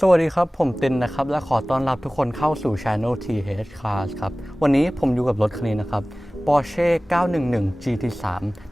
สวัสดีครับ ผมตินนะครับ และขอต้อนรับทุกคนเข้าสู่ Channel TH Cars ครับ วันนี้ผมอยู่กับรถคันนี้นะครับ Porsche 911 GT3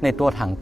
ในตัวถัง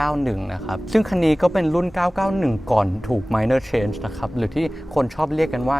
991 นะครับ ซึ่งคันนี้ก็เป็นรุ่น 991 ก่อนถูก minor change นะครับ หรือที่คนชอบเรียกกันว่า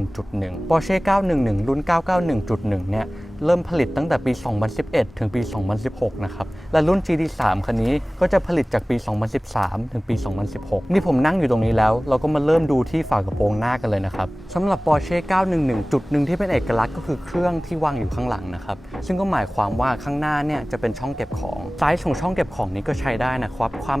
991.1 Porsche 911 รุ่น 991.1 เนี่ย เริ่มผลิตตั้งแต่ปี 2011 ถึงปี 2016 นะครับ และรุ่น GT3 คันนี้ก็จะผลิตจากปี 2013 ถึงปี 2016 นี่ผมนั่งอยู่ตรงนี้แล้ว เราก็มาเริ่มดูที่ฝากระโปรงหน้ากันเลยนะครับสำหรับ Porsche 911 จุดหนึ่งที่เป็นเอกลักษณ์ก็คือเครื่องที่วางอยู่ข้างหลังนะครับ ซึ่งก็หมายความว่าข้างหน้าเนี่ยจะเป็นช่องเก็บของไซส์ของช่องเก็บของนี้ก็ใช้ได้นะครับ ความ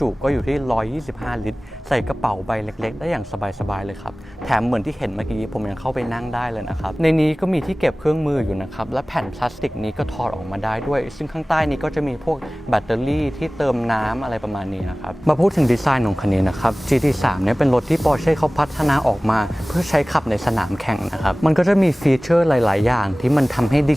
จุก็อยู่ที่ 125 ลิตร ใส่กระเป๋าใบเล็ก ๆ ได้อย่างสบายๆเลยครับ แถมเหมือนที่เห็นเมื่อกี้ผมยังเข้าไปนั่งได้เลยนะครับ ในนี้ก็มีที่เก็บเครื่องมืออยู่นะครับ และแผ่นพลาสติกนี้ก็ถอดออกมาได้ด้วย ซึ่งข้างใต้นี้ก็จะมีพวกแบตเตอรี่ที่เติมน้ำอะไรประมาณนี้นะครับ มาพูดถึงดีไซน์ของคันนี้นะครับ GT3 เนี่ยเป็นรถที่ Porsche เขาพัฒนาออกมา เพื่อใช้ขับในสนามแข่งนะครับ มันก็จะมีฟีเจอร์หลาย ๆ อย่าง ที่มันทำให้ดี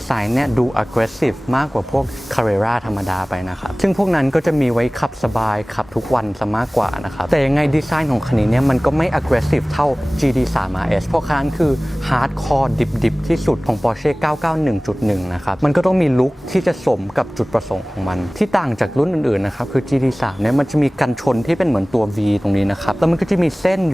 ไซน์เนี่ยดู aggressive มากกว่าพวก Carrera ธรรมดาไปนะครับ ซึ่งพวกนั้นก็จะมีไว้ขับสบายขับทุกวันซะมากกว่านะครับ แต่ยังไงดีไซน์ของคันนี้เนี่ยมันก็ไม่ aggressive เท่า GT3 RS เพราะคันนั้นคือ hardcore ดิบ ๆ ที่สุดของ Porsche 991.1นะครับมันก็ต้องมีลุคที่จะสมกับจุดประสงค์ของมัน ที่ต่างจากรุ่นอื่นๆนะครับคือ GT3 เนี่ยมันจะมีกันชนที่เป็นเหมือนตัว V ตรงนี้นะครับแล้วมันก็จะมีเส้นอ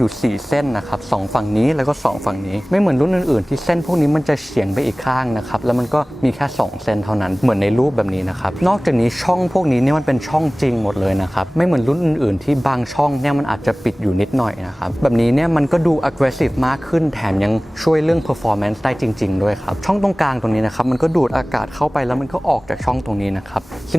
ยู่ 4 เส้นนะครับสองฝั่งนี้แล้วก็ 2 ฝั่งนี้ ไม่เหมือนรุ่นอื่นๆ ที่เส้นพวกนี้มันจะเฉียงไปอีกข้างนะครับแล้วมันก็มีแค่ 2 เส้นเท่านั้นเหมือนในรูปแบบนี้นะครับนอกจากนี้ช่องพวกนี้เนี่ยมันเป็นช่องจริงหมดเลยนะครับไม่เหมือนรุ่นอื่นๆ ที่บางช่องเนี่ยมันอาจจะปิดอยู่นิดหน่อยนะครับแบบนี้เนี่ยมันก็ดู aggressive มากขึ้นแถมยังช่วยเรื่อง performance ได้จริง ๆ ด้วยครับช่องตรงกลางตรงนี้นะครับมันกก็ดูดอากาศเข้าไปแล้วมันก็ออกจากช่องตรงนี้นะครับ ซึ่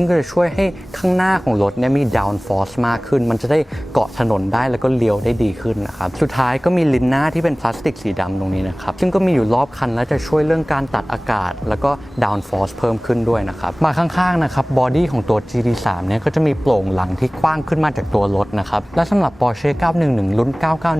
งก็จะช่วยให้ข้างหน้าของรถเนี่ยมี down force มากขึ้น มันจะได้เกาะถนนได้แล้วก็เลี้ยวได้ดีขึ้นนะครับ สุดท้ายก็มีลิ้นหน้าที่เป็นพลาสติกสีดำตรงนี้นะครับ ซึ่งก็มีอยู่รอบคันและจะช่วยเรื่องการตัดอากาศ แล้วก็ down force เพิ่มขึ้นด้วยนะครับ มาข้างๆนะครับบอดี้ของตัว GT3 เนี่ยก็จะมีโปร่งหลังที่กว้างขึ้นมาจากตัวรถนะครับ และสำหรับ Porsche 911 รุ่น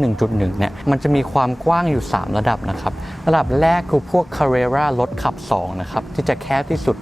991.1 เนี่ย มันจะมีความกว้างอยู่ 3 ระดับนะครับ ระดับแรกคือพวก Carrera รถขับ 2 นะครับที่จะแคบที่สุด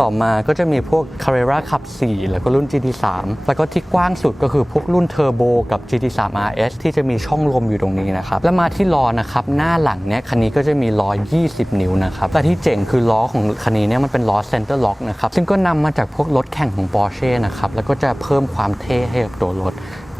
ต่อมาก็จะมีพวก Carrera ขับ 4 แล้วก็รุ่น GT3 แล้วก็ที่กว้างสุดก็คือพวกรุ่น Turbo กับ GT3 RS ที่จะมีช่องลมอยู่ตรงนี้นะครับ แล้วมาที่ล้อนะครับ หน้าหลังเนี่ยคันนี้ก็จะมีล้อ 20 นิ้วนะครับ แต่ที่เจ๋งคือล้อของคันนี้เนี่ยมันเป็นล้อ Center Lock นะครับ ซึ่งก็นำมาจากพวกรถแข่งของ Porsche นะครับ แล้วก็จะเพิ่มความเท่ให้กับตัวรถ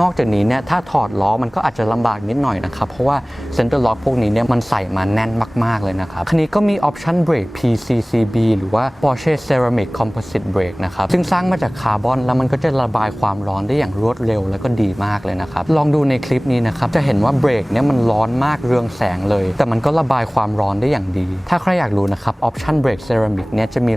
นอกจากนี้เนี่ยถ้าถอดล้อมันก็อาจจะลำบากนิดหน่อยนะครับ เพราะว่าเซนเตอร์ล็อกพวกนี้เนี่ยมันใส่มาแน่นมาก ๆ เลยนะครับ คันนี้ก็มีออปชันเบรก PCCB หรือว่า Porsche Ceramic Composite Brake นะครับ ซึ่งสร้างมาจากคาร์บอนแล้วมันก็จะระบายความร้อนได้อย่างรวดเร็วแล้วก็ดีมากเลยนะครับ ลองดูในคลิปนี้นะครับ จะเห็นว่าเบรกเนี่ยมันร้อนมากเรืองแสงเลย แต่มันก็ระบายความร้อนได้อย่างดี ถ้าใครอยากรู้นะครับออปชันเบรกเซรามิกเนี่ยจะมี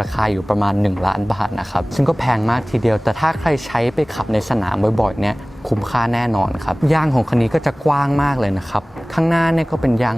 ราคาอยู่ประมาณ 1 ล้านบาทนะครับซึ่งก็แพงมากทีเดียว แต่ถ้าใครใช้ไปขับในสนามบ่อยๆเนี่ย คุ้มค่าแน่นอนครับย่างของคันนี้ก็จะกว้างมากเลยนะครับ ข้างหน้าเนี่ยก็เป็นยาง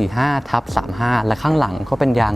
245ทับ35 และข้างหลังก็เป็นยาง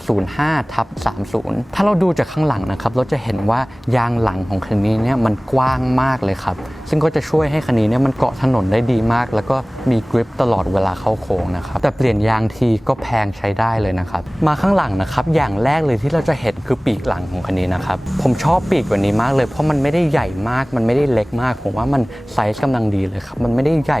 305ทับ30 ถ้าเราดูจากข้างหลังนะครับ เราจะเห็นว่ายางหลังของคันนี้เนี่ยมันกว้างมากเลยครับ ซึ่งก็จะช่วยให้คันนี้เนี่ยมันเกาะถนนได้ดีมาก แล้วก็มีกริปตลอดเวลาเข้าโค้งนะครับ แต่เปลี่ยนยางทีก็แพงใช้ได้เลยนะครับ มาข้างหลังนะครับอย่างแรกเลยที่เราจะเห็นคือปีกหลังของคันนี้นะครับ ผมชอบปีกแบบนี้มากเลย เพราะมันไม่ได้ใหญ่มาก มันไม่ได้เล็กมาก ผมว่ามันไซส์กำลังดีเลยครับ มันไม่ได้ใหญ่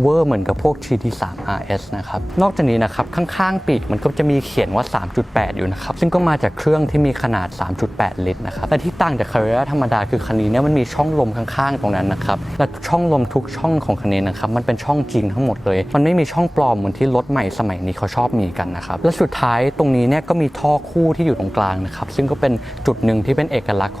เวอร์เหมือนกับพวก GT3 RS นะครับ นอกจากนี้นะครับ ข้างๆ ปีกมันก็จะมีเขียนว่า 3.8 อยู่นะครับ ซึ่งก็มาจากเครื่องที่มีขนาด 3.8 ลิตรนะครับ แต่ที่ต่างจาก Carrera ธรรมดาคือคันนี้เนี่ยมันมีช่องลมข้างๆ ตรงนั้นนะครับ และช่องลมทุกช่องของคันนี้นะครับ มันเป็นช่องจริงทั้งหมดเลย มันไม่มีช่องปลอมเหมือนที่รถใหม่สมัยนี้เขาชอบมีกันนะครับ และสุดท้ายตรงนี้เนี่ยก็มีท่อคู่ที่อยู่ตรงกลางนะครับ ซึ่งก็เป็นจุดหนึ่งที่เป็นเอกลักษณ์ข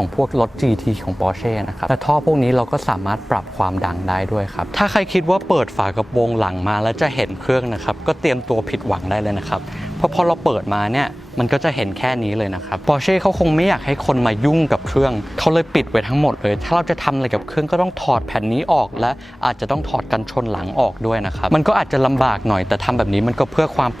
องพวกรถ GT ของ Porsche นะครับและท่อพวกนี้เราก็สามารถปรับความดังได้ด้วยครับ ถ้าใครคิดว่าเปิดฝากระโปรงหลังมาแล้วจะเห็นเครื่องนะครับ ก็เตรียมตัวผิดหวังได้เลยนะครับ ราะพอเราเปิดมาเนี่ยมันก็จะเห็นแค่นี้เลยนะครับ Porsche เขาคงไม่อยากให้คนมายุ่งกับเครื่อง เขาเลยปิดไว้ทั้งหมดเลย ถ้าเราจะทำอะไรกับเครื่องก็ต้องถอดแผ่นนี้ออก และอาจจะต้องถอดกันชนหลังออกด้วยนะครับ มันก็อาจจะลำบากหน่อย แต่ทำแบบนี้มันก็เพื่อความป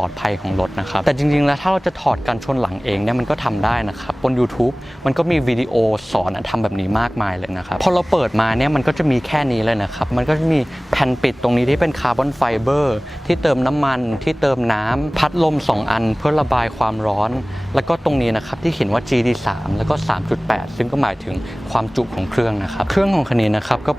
ลอดภัยของรถนะครับ แต่จริงๆ แล้วถ้าเราจะถอดกันชนหลังเองเนี่ยมันก็ทำได้นะครับ บน YouTube มันก็มีวิดีโอสอนทำแบบนี้มากมายเลยนะครับ พอเราเปิดมาเนี่ยมันก็จะมีแค่นี้เลยนะครับ มันก็จะมีแผ่นปิดตรงนี้ที่เป็นคาร์บอนไฟเบอร์ที่เติมน้ำมันที่เติมน้ำพัดลม2 2 อันเพื่อระบายความร้อน แล้วก็ตรงนี้นะครับที่เขียนว่า GD3 แล้วก็ 3.8 ซึ่งก็หมายถึงความจุของเครื่องนะครับ เครื่องของคันนี้นะครับก็เ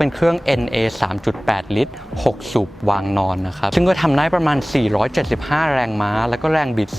ป็นเครื่อง NA 3.8 ลิตร 6 สูบวางนอนนะครับ ซึ่งก็ทำได้ประมาณ 475 แรงม้า แล้วก็แรงบิด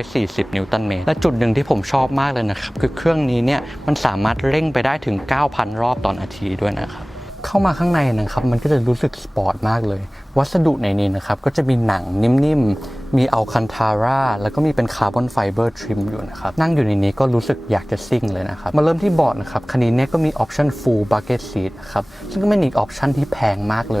440 นิวตันเมตร และจุดหนึ่งที่ผมชอบมากเลยนะครับ คือเครื่องนี้เนี่ยมันสามารถเร่งไปได้ถึง 9,000 รอบต่อนาทีด้วยนะครับ เข้ามาข้างในนะครับมันก็จะรู้สึกสปอร์ตมากเลย วัสดุในนี้นะครับ ก็จะมีหนังนิ่มๆ มีอัลคันทาร่าแล้วก็มีเป็นคาร์บอนไฟเบอร์ทริมอยู่นะครับ นั่งอยู่ในนี้ก็รู้สึกอยากจะซิ่งเลยนะครับ มาเริ่มที่เบาะนะครับ คันนี้เนี่ยก็มีออปชั่น full bucket seat นะครับ ซึ่งก็ไม่มีออปชั่นที่แพงมากเล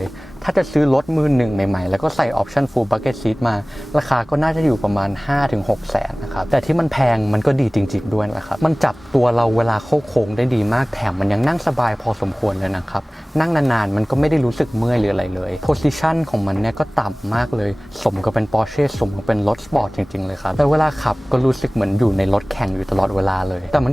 ย ถ้าจะซื้อรถมือหนึ่งใหม่ๆ แล้วก็ใส่ออปชั่น full bucket seat มา ราคาก็น่าจะอยู่ประมาณ 5-6แสนนะครับ แต่ที่มันแพงมันก็ดีจริง ๆด้วยนะครับ มันจับตัวเราเวลาเข้าโค้งได้ดีมากแถมมันยังนั่งสบายพอสมควรเลยนะครับนั่งนานๆมันก็ไม่ได้รู้สึกเมื่อยหรืออะไรเลย position ของมันเนี่ยก็ต่ำมากเลย สมกับเป็นปอร์เช่สมกับเป็นรถสปอร์ตจริง ๆ เลยครับแต่เวลาขับก็รู้สึกเหมือนอยู่ในรถแข่งอยู่ตลอดเวลาเลย แต่มัน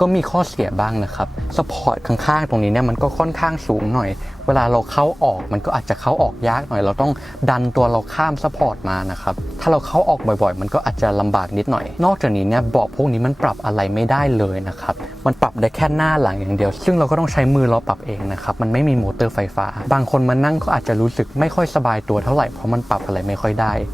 ก็มีข้อเสียบ้างนะครับ สปอร์ตข้างๆ ตรงนี้เนี่ยมันก็ค่อนข้างสูงหน่อย เวลาเราเข้าออกมันก็อาจจะเข้าออกยากหน่อย เราต้องดันตัวเราข้ามสปอร์ตมานะครับ ถ้าเราเข้าออกบ่อยๆ มันก็อาจจะลำบากนิดหน่อย นอกจากนี้เนี่ยเบาะพวกนี้มันปรับอะไรไม่ได้เลยนะครับ มันปรับได้แค่หน้าหลังอย่างเดียว ซึ่งเราก็ต้องใช้มือเราปรับเองนะครับ มันไม่มีมอเตอร์ไฟฟ้า บางคนมานั่งก็อาจจะรู้สึกไม่ค่อยสบายตัวเท่าไหร่เพราะมันปรับอะไรไม่ค่อยได้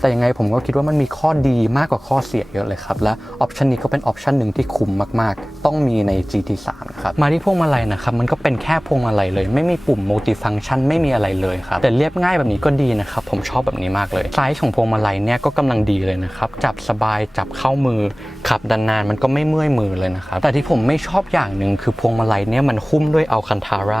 แต่ยังไงผมก็คิดว่ามันมีข้อดีมากกว่าข้อเสียเยอะเลยครับ และออปชันนี้ก็เป็นออปชันหนึ่งที่คุ้มมากๆ ต้องมีใน GT3 นะครับ มาที่พวงมาลัยนะครับมันก็เป็นแค่พวงมาลัยเลย ไม่มีปุ่มมัลติฟังชั่นไม่มีอะไรเลยครับแต่เรียบง่ายแบบนี้ก็ดีนะครับผมชอบแบบนี้มากเลยไซส์ของพวงมาลัยเนี่ยก็กำลังดีเลยนะครับจับสบายจับเข้ามือขับดันนานมันก็ไม่เมื่อยมือเลยนะครับแต่ที่ผมไม่ชอบอย่างหนึ่งคือพวงมาลัยเนี่ยมันหุ้มด้วยอัลคันทาร่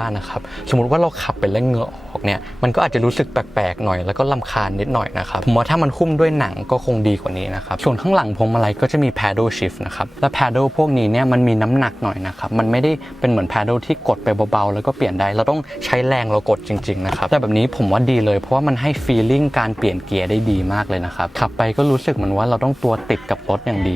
านะครับสมมติว่าเราขับไปแล้วเหงื่อออกเนี่ยมันก็อาจจะรู้สึกแปลกๆหน่อยแล้วก็ลำคาญนิดหน่อยนะครับผมว่าถ้ามันหุ้มด้วยหนังก็คงดีกว่านี้นะครับส่วนข้างหลังพวงมาลัยก็จะมี paddle shift นะครับและ paddle พวกนี้เนี่ยมันมีน้ำหนักหน่อยนะครับมันไม่ได้เป็นเหมือน paddle ที่กดไปเบาๆแล้วก็เปลี่ยนได้เราต้องใช้แรงเรากดจริงๆนะครับแต่แบบนี้ผมว่าดีเลยเพราะว่ามันให้ feeling การเปลี่ยนเกียร์ได้ดีมากเลยนะครับขับไปก็รู้สึกเหมือนว่าเราต้องตัวติดกับรถอย่างดี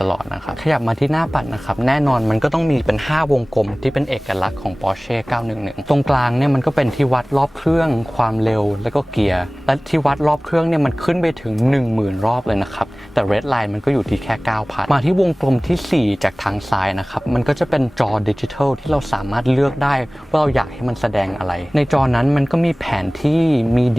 ตลอดนะครับขยับมาที่หน้าปัดนะครับแน่นอนมันก็ต้องมีเป็น 5 วงกลมที่เป็นเอกลักษณ์ของ Porsche 911 ตรงกลางเนี่ยมันก็เป็นที่วัดรอบเครื่องความเร็วแล้วก็เกียร์และที่วัดรอบเครื่องเนี่ยมันขึ้นไปถึง 10,000 รอบเลยนะครับ แต่ red line มันก็อยู่ที่แค่9,000มาที่วงกลมทีสี่ 4 จากทางซ้ายนะครับมันก็จะเป็นจอดิจิทัลที่เราสามารถเลือกได้ว่าเราอยากให้มันแสดงอะไร ในจอนั้นมันก็มีแผนที่มีเ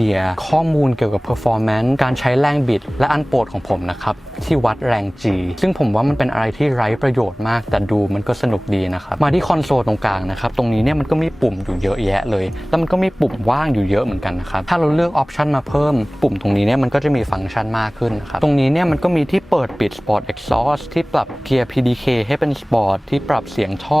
ดียข้อมูลเกี่ยวกับ performance การใช้แรงบิด และอันโปรดของผมนะครับ ที่วัดแรง G ซึ่งผมว่ามันเป็นอะไรที่ไร้ประโยชน์มาก แต่ดูมันก็สนุกดีนะครับ มาที่คอนโซลตรงกลางนะครับ ตรงนี้เนี่ยมันก็มีปุ่มอยู่เยอะแยะเลย แล้วมันก็มีปุ่มว่างอยู่เยอะเหมือนกันนะครับ ถ้าเราเลือกออปชันมาเพิ่ม ปุ่มตรงนี้เนี่ยมันก็จะมีฟังก์ชันมากขึ้นนะครับ ตรงนี้เนี่ยมันก็มีที่เปิดปิด Sport Exhaust ที่ปรับเกียร์ PDK ให้เป็น Sport ที่ปรับเสียงท่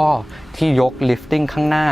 อที่ยก lifting ข้างหน้า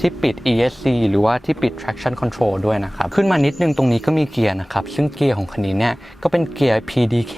ที่ปิด ESC หรือว่าที่ปิด traction control ด้วยนะครับ ขึ้นมานิดนึงตรงนี้ก็มีเกียร์นะครับ ซึ่งเกียร์ของคันนี้เนี่ยก็เป็นเกียร์ PDK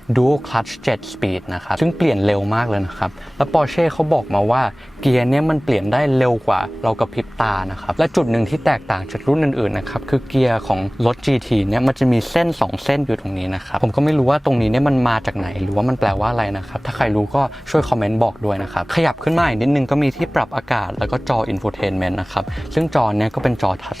dual clutch 7 speed นะครับ ซึ่งเปลี่ยนเร็วมากเลยนะครับ แล้ว Porsche เขาบอกมาว่าเกียร์เนี่ยมันเปลี่ยนได้เร็วกว่าเรากระพริบตานะครับ และจุดหนึ่งที่แตกต่างจากรุ่นอื่นๆนะครับคือเกียร์ของรถ GT เนี่ยมันจะมีเส้น 2 เส้นอยู่ตรงนี้นะครับผมก็ไม่รู้ว่าตรงนี้เนี่ยมันมาจากไหน หรือว่ามันแปลว่าอะไรนะครับถ้าใครรู้ก็ช่วยคอมเมนต์บอกด้วยนะครับขยับขึ้นมาอีกนิดนึงก็มีที่ปรับอากาศแล้วก็จอ infotainment นะครับ ซึ่งจอเนี้ยก็เป็นจอ touch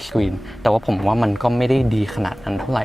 screen แต่ว่าผมว่ามันก็ไม่ได้ดีขนาดนั้นเท่าไหร่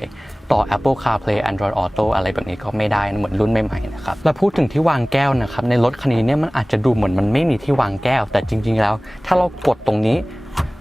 ต่อ Apple CarPlay Android Auto อะไรแบบนี้ก็ไม่ได้เหมือนรุ่นใหม่ๆนะครับ แล้วพูดถึงที่วางแก้วนะครับ ในรถคันนี้เนี่ยมันอาจจะดูเหมือนมันไม่มีที่วางแก้ว แต่จริง ๆ แล้ว ถ้าเรากดตรงนี้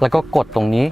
แล้วก็กดตรงนี้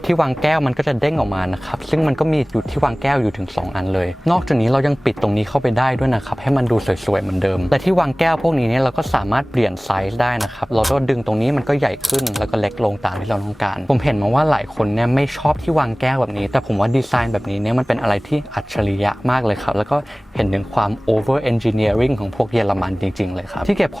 ที่วางแก้วมันก็จะเด้งออกมานะครับซึ่งมันก็มีอยู่ที่วางแก้วอยู่ถึง 2 อันเลย นอกจากนี้เรายังปิดตรงนี้เข้าไปได้ด้วยนะครับให้มันดูสวยๆเหมือนเดิม แต่ที่วางแก้วพวกนี้เนี่ยเราก็สามารถเปลี่ยนไซส์ได้นะครับเราก็ดึงตรงนี้มันก็ใหญ่ขึ้นแล้วก็เล็กลงตามที่เราต้องการ ผมเห็นมาว่าหลายคนเนี่ยไม่ชอบที่วางแก้วแบบนี้ แต่ผมว่าดีไซน์แบบนี้เนี่ยมันเป็นอะไรที่อัจฉริยะมากเลยครับแล้วก็เห็นถึงความ over engineering ของพวกเยอรมันจริง ๆ เลยครับที่เก็บข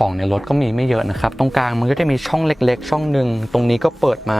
องในรถก็มีไม่เยอะนะครับตรงกลางมันก็จะมีช่องเล็ก ๆ ช่องหนึ่งตรงนี้ก็เปิดมา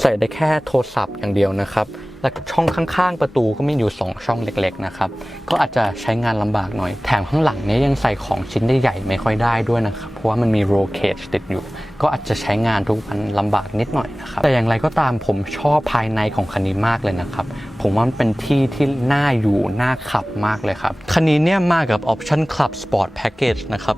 ใส่ได้แค่โทรศัพท์อย่างเดียวนะครับและช่องข้างๆประตูก็มีอยู่ 2 ช่องเล็กๆนะครับก็อาจจะใช้งานลำบากหน่อย แถมข้างหลังนี้ยังใส่ของชิ้นได้ใหญ่ไม่ค่อยได้ด้วยนะครับเพราะว่ามันมี roll cage ติดอยู่ ก็อาจจะใช้งานทุกวันลำบากนิดหน่อยนะครับ แต่อย่างไรก็ตามผมชอบภายในของคันนี้มากเลยนะครับ ผมว่ามันเป็นที่ที่น่าอยู่น่าขับมากเลยครับ คันนี้เนี่ยมากับ Option Club Sport Package นะครับ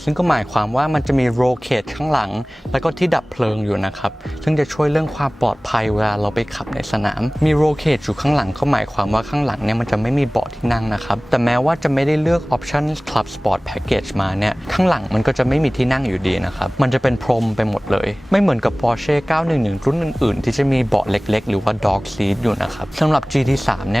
ซึ่งก็หมายความว่ามันจะมี roll cage ข้างหลัง แล้วก็ที่ดับเพลิงอยู่นะครับ ซึ่งจะช่วยเรื่องความปลอดภัยเวลาเราไปขับในสนาม มี roll cage อยู่ข้างหลังก็หมายความว่าข้างหลังเนี่ยมันจะไม่มีเบาะที่นั่งนะครับแต่แม้ว่าจะไม่ได้เลือก Option Club Sport Package มาเนี่ยข้างหลังมันก็จะไม่มีที่นั่งอยู่ดีนะครับ มันจะเป็นพรมไปหมดเลย ไม่เหมือนกับ Porsche 911 รุ่นอื่นๆ ที่จะมีเบาะเล็กๆ หรือว่า dog seat อยู่นะครับสำหรับ GT3 เนี่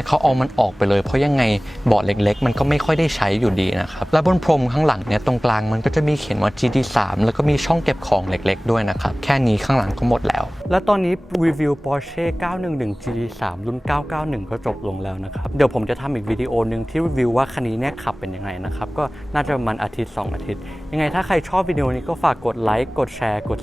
ยเขาเอามันออกไปเลย เพราะยังไงเบาะเล็ก ๆ มันก็ไม่ค่อยได้ใช้อยู่ดีนะครับและบนพรมข้างหลังเนี่ยตรงกลางมันก็จะมีเขียนว่า GT3 แล้วก็มีช่องเก็บของเล็ก ๆ ด้วยนะครับแค่นี้ข้างหลังก็หมดแล้ว และตอนนี้รีวิว Porsche 911 GT3 รุ่น 991 ก็จบลงแล้วนะครับเดี๋ยวผมจะทำอีกวิดีโอหนึ่งที่รีวิวว่าคันนี้เนี่ยขับเป็นยังไงนะครับก็น่าจะประมาณอาทิตย์ 2 อาทิตย์ ยังไงถ้าใครชอบวิดีโอนี้ก็ฝากกดไลค์กดแชร์กด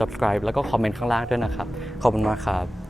subscribe แล้วก็คอมเมนต์ข้างล่างด้วยนะครับ ขอบคุณมากครับ